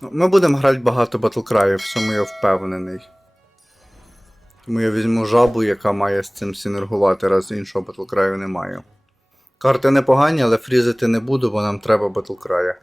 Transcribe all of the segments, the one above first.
Ну, Ми будемо грати багато батлкраїв, в цьому я впевнений. Тому я візьму жабу, яка має з цим синергувати, раз іншого батлкраю немає. Карти непогані, але фрізити не буду, бо нам треба батлкрая.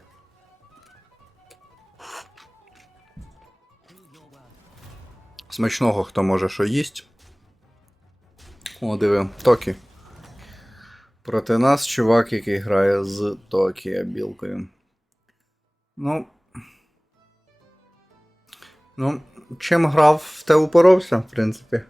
Смачного, хто може що їсть. О, диви, Токі. Проти нас чувак, який грає з Токі білкою. Ну. Ну, чим грав, в те упоровся, в принципі.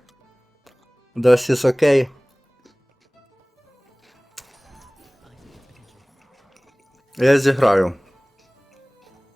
Досі окей. Я зіграю.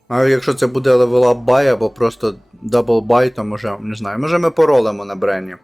А якщо це буде левелап бай або просто дабл бай, то може, не знаю, може ми поролимо на Брені.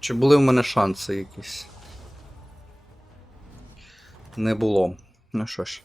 Чи були в мене шанси якісь? Не було. Ну що ж.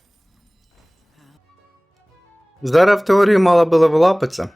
Зараз в теорії мала би левелапитися.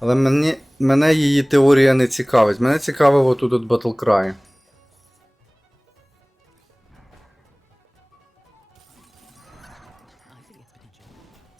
Але мені, мене її теорія не цікавить. Мене цікавив отут от Battlecry.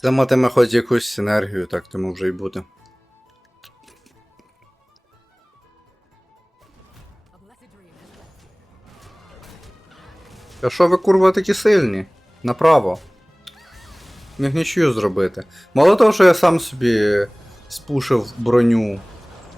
Це матиме хоч якусь синергію, так тому вже й буде. А що ви курва такі сильні? Направо. Міг нічию зробити. Мало того, що я сам собі спушив броню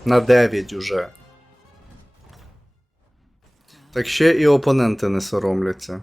на 9 уже. Так ще і опоненти не соромляться.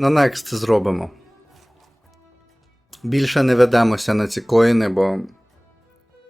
На next зробимо. Більше не ведемося на ці коїни, бо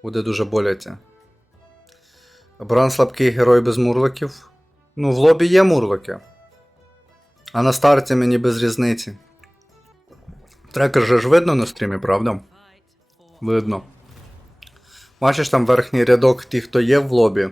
буде дуже боляче. Бран слабкий герой без мурликів. Ну, в лобі є мурлики. А на старті мені без різниці. Трекер же ж видно на стрімі, правда? Видно. Бачиш там верхній рядок тих, хто є в лобі.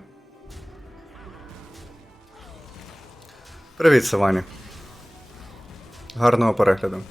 Привіт, Савані. Гарного перегляду.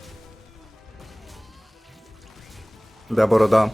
Де борода?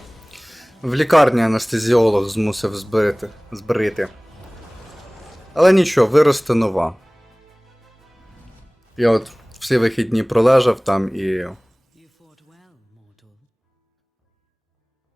В лікарні анестезіолог змусив збрити. збрити. Але нічого, виросте нова. Я от всі вихідні пролежав там і.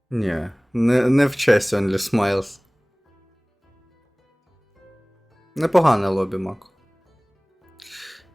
Ні, не, не в честь Only Smiles. Непогане лобі, Мак.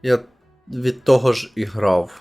Я від того ж і грав.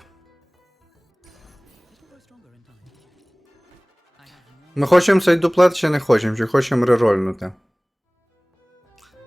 Ми хочемо цей дуплет чи не хочемо, чи хочемо рерольнути.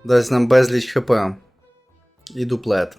Дасть нам безліч хп. І дуплет.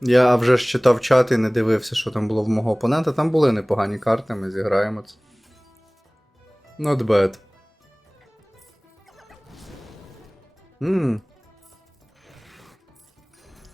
Я вже ж читав чат і не дивився, що там було в мого опонента. Там були непогані карти, ми зіграємо це. Not bad. Ммм.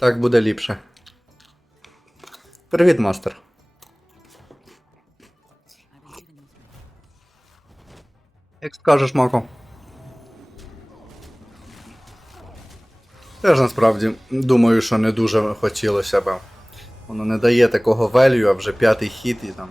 Так буде ліпше. Привіт, мастер. Як скажеш, Мако. Теж насправді думаю, що не дуже хотілося б. Воно не дає такого велю, а вже п'ятий хід і там.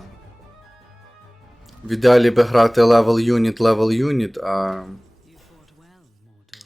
В ідеалі би грати левел юніт, левел юніт, а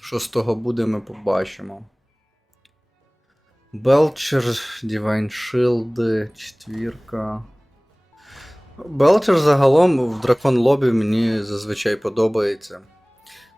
що з того буде, ми побачимо. Белчер, Divine Shield, четвірка. Белчер загалом в Дракон Лобі мені зазвичай подобається.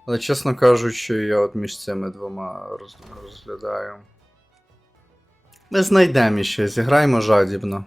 Але, чесно кажучи, я от між цими двома роз- розглядаю. Ми знайдемо ще, зіграємо жадібно.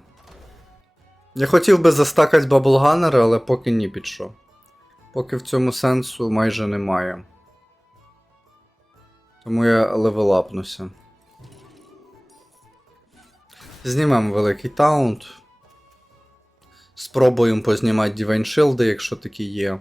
Я хотів би застакати Баблганера, але поки ні під що. Поки в цьому сенсу майже немає. Тому я левелапнуся. Знімемо великий таунт. Спробуємо познімати Shield, якщо такі є.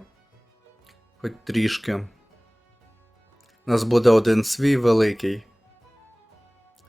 Хоч трішки. У нас буде один свій великий.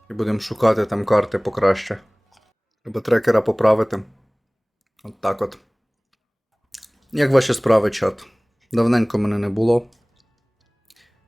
І будемо шукати там карти покраще. Треба трекера поправити. От так от. Як ваші справи, чат? Давненько мене не було.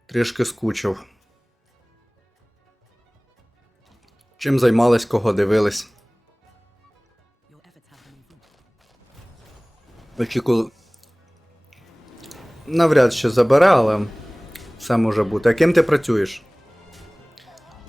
Трішки скучив. Чим займались, кого дивились. Очікую. Навряд чи забере, але все може бути. А ким ти працюєш?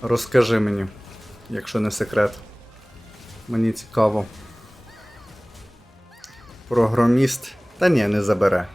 Розкажи мені, якщо не секрет. Мені цікаво. Програміст. Та ні, не забере.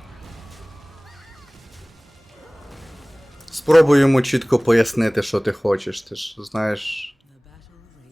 Спробуй йому чітко пояснити, що ти хочеш. Ти ж знаєш.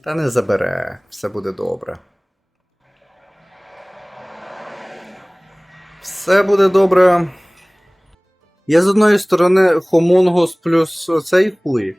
Та не забере, все буде добре. Все буде добре. Є з одної сторони Хомунгус плюс оцей хуй.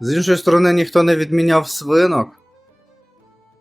З іншої сторони, ніхто не відміняв свинок.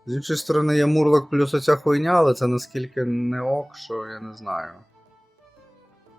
З іншої сторони, є Мурлок плюс оця хуйня, але це наскільки не ок, що я не знаю.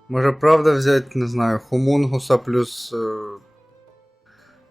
Може, правда взяти, не знаю, Хомунгуса плюс. Е...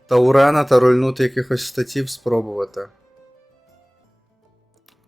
Таурена та рольнути якихось статів спробувати.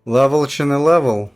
Левел чи не левел?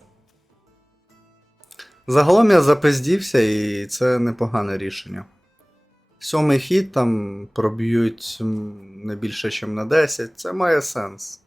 Загалом я запиздівся, і це непогане рішення. Сьомий хід там проб'ють не більше, ніж на 10. Це має сенс.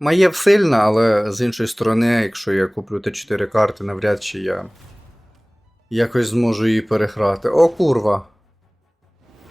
Має сильно, але з іншої сторони, якщо я куплю Т4 карти, навряд чи я якось зможу її переграти. О, курва!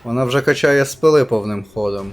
Вона вже качає спили повним ходом.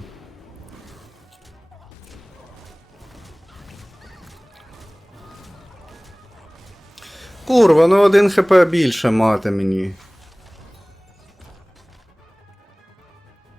Курва, ну один хп більше мати мені.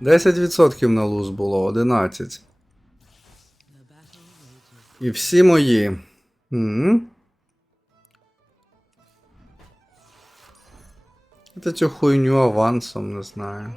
10% на луз було, 11. The battle rages. І всі мої. м Це цю хуйню авансом не знаю.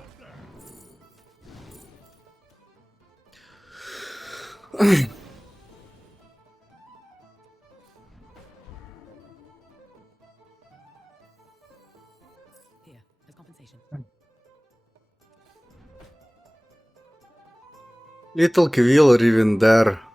Little Квіл, Рівендер.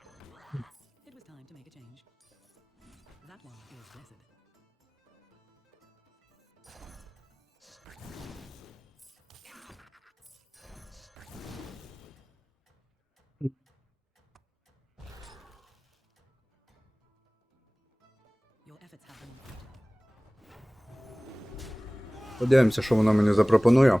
Подивимося, що вона мені запропонує.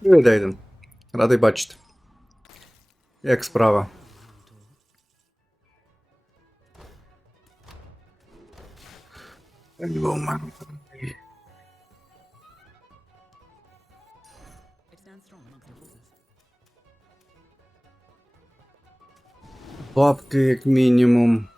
Привіт, Дейден. Радий бачити. Як справа? It Бабки, як мінімум.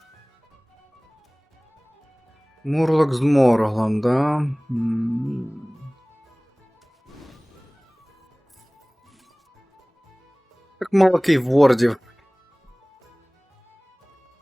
Мурлок з Морглом, да? М. Так мало кейвордів.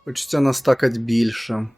Хочеться настакать більше.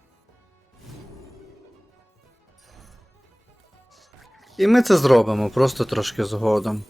І ми це зробимо, просто трошки згодом.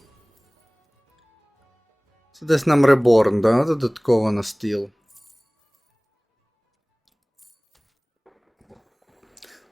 Це десь нам реборн, да? Додатково на стіл.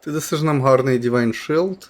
Ти дасиш нам гарний Divine Shield.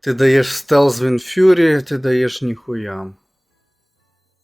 Ти даєш Stealth Fury, ти даєш ніхуя.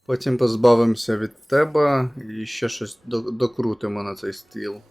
Потім позбавимося від тебе і ще щось до- докрутимо на цей стіл.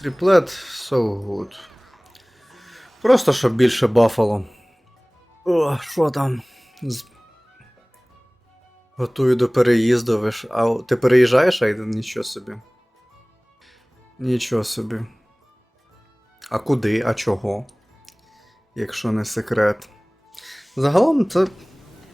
Тріплет so good. Просто щоб більше бафало. О, що там? З... Готую до переїзду. Ви ж... А ти переїжджаєш, Айден? Нічого собі. Нічого собі. А куди? А чого? Якщо не секрет. Загалом це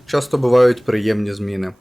часто бувають приємні зміни.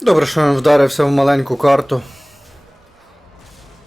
Добре, що він вдарився в маленьку карту.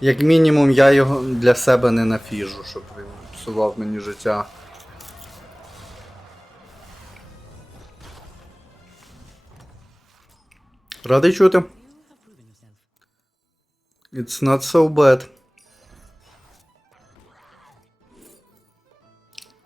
Як мінімум, я його для себе не нафіжу, щоб він псував мені життя. Радий чути. It's not so bad.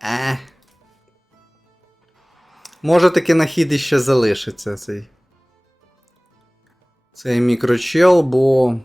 Е. Може таки на хід іще залишиться цей. Цей мікрочел, бо.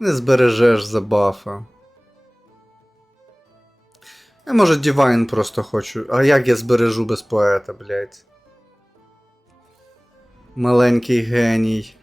Не збережеш забафа. Я може Divine просто хочу. А як я збережу без поета, блядь? Маленький геній.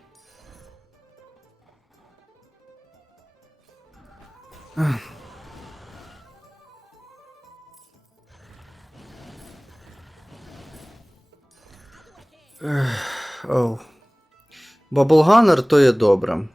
Оу. Баблганер то є добре.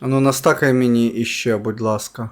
Ану, настакай мені іще, будь ласка.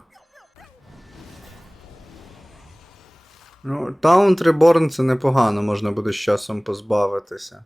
Ну, Таунт Reborn це непогано, можна буде з часом позбавитися.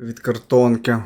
Від картонки.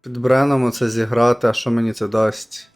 Під Бреном оце зіграти, а що мені це дасть?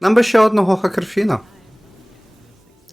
Нам би ще одного хакерфіна.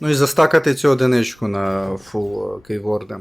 Ну і застакати цю одиничку на фул е, кейворди.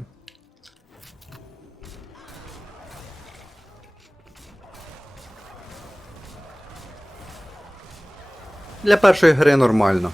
Для першої гри нормально.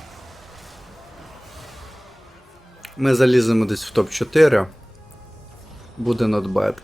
Ми заліземо десь в топ-4. Буде not bad.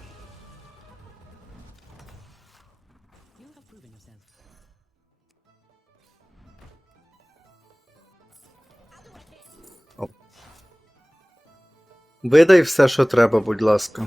Видай все, що треба, будь ласка.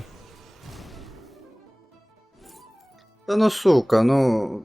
Та ну сука, ну.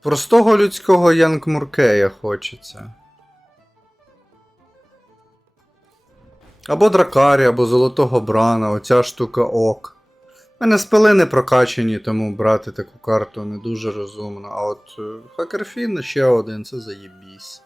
Простого людського Янг Муркея хочеться. Або Дракарі, або Золотого Брана, оця штука ок. У мене спили не прокачані, тому брати таку карту не дуже розумно. А от е, Хакерфін ще один, це заєбісь.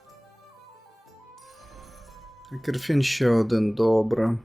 Хакерфін ще один, добре.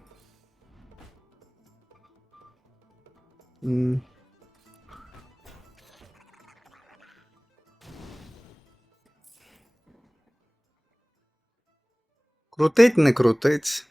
Крутить, не крутить.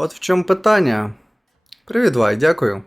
От в чому питання. Привіт, Вай, дякую.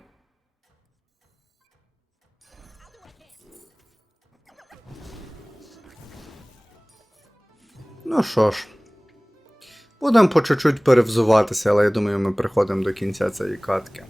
Ну що ж. Будемо по чуть-чуть перевзуватися, але я думаю, ми приходимо до кінця цієї катки.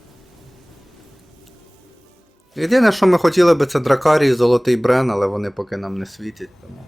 Єдине, що ми хотіли би, це Дракарі і Золотий Брен, але вони поки нам не світять, тому.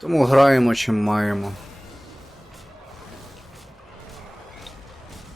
Тому граємо чим маємо.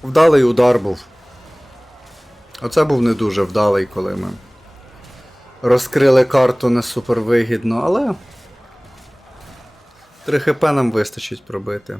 Вдалий удар був. Оце був не дуже вдалий, коли ми розкрили карту не супер вигідно, але. 3 хп нам вистачить пробити.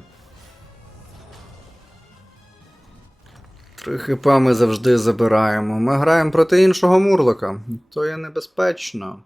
3 хп ми завжди забираємо. Ми граємо проти іншого мурлика. То є небезпечно.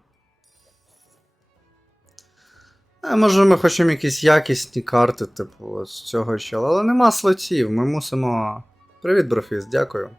А може ми хочемо якісь якісні карти, типу, з цього чела. Але нема слотів, ми мусимо. Привіт, брофіс, дякую.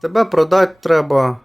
Тебе продати треба.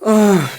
Ах.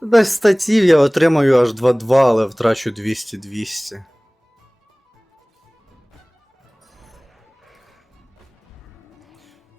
Це дасть статів, я отримаю аж 2-2, але втрачу 200-200.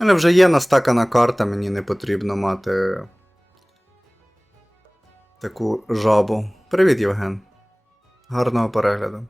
У мене вже є настакана карта, мені не потрібно мати таку жабу. Привіт, Євген. Гарного перегляду.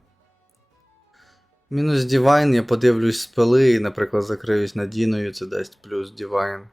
Мінус Divine, я подивлюсь спели і, наприклад, закриюсь надійною, це дасть плюс Divine.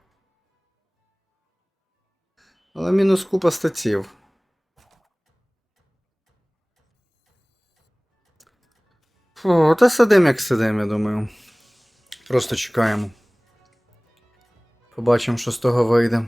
Але мінус купа статів. Фу, та сидим як сидим, я думаю. Просто чекаємо. Побачимо, що з того вийде.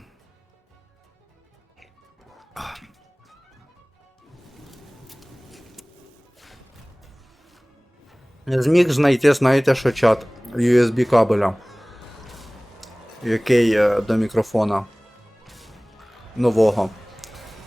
Я зміг знайти, знаєте, що чат USB кабеля, який е, до мікрофона нового.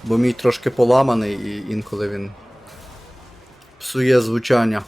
Бо мій трошки поламаний і інколи він псує звучання.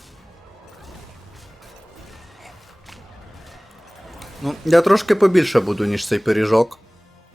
Ну, я трошки побільше буду, ніж цей пиріжок.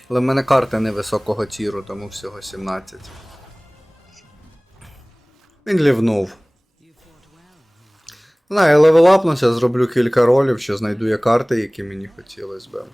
Але в мене карти невисокого тіру, тому всього 17. Він лівнув. Знаю, левелапнуся, зроблю кілька ролів, чи знайду я карти, які мені хотілося би.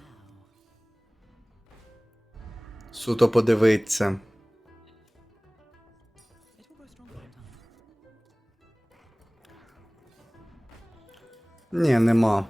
Суто подивиться. Ні, нема.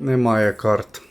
Немає карт.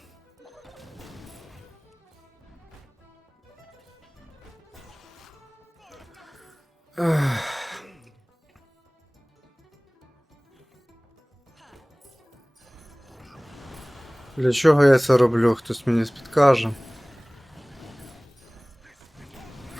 Для чого я це роблю? Хтось мені підкаже.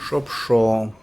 Щоб що?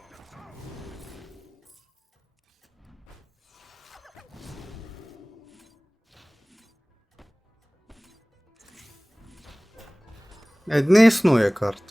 Не існує карт.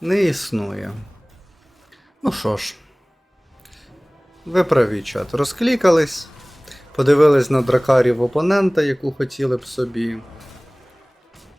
Не існує. Ну що ж. Ви праві, чат. Розклікались. Подивились на дракарів опонента, яку хотіли б собі.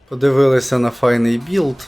Подивилися на файний білд.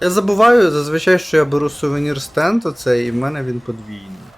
Я забуваю зазвичай, що я беру сувенір стенд оцей, і в мене він подвійний.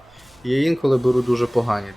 І я інколи беру дуже погані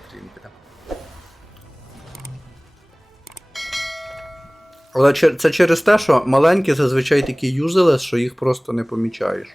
Але це через те, що маленькі зазвичай такі юзелес, що їх просто не помічаєш.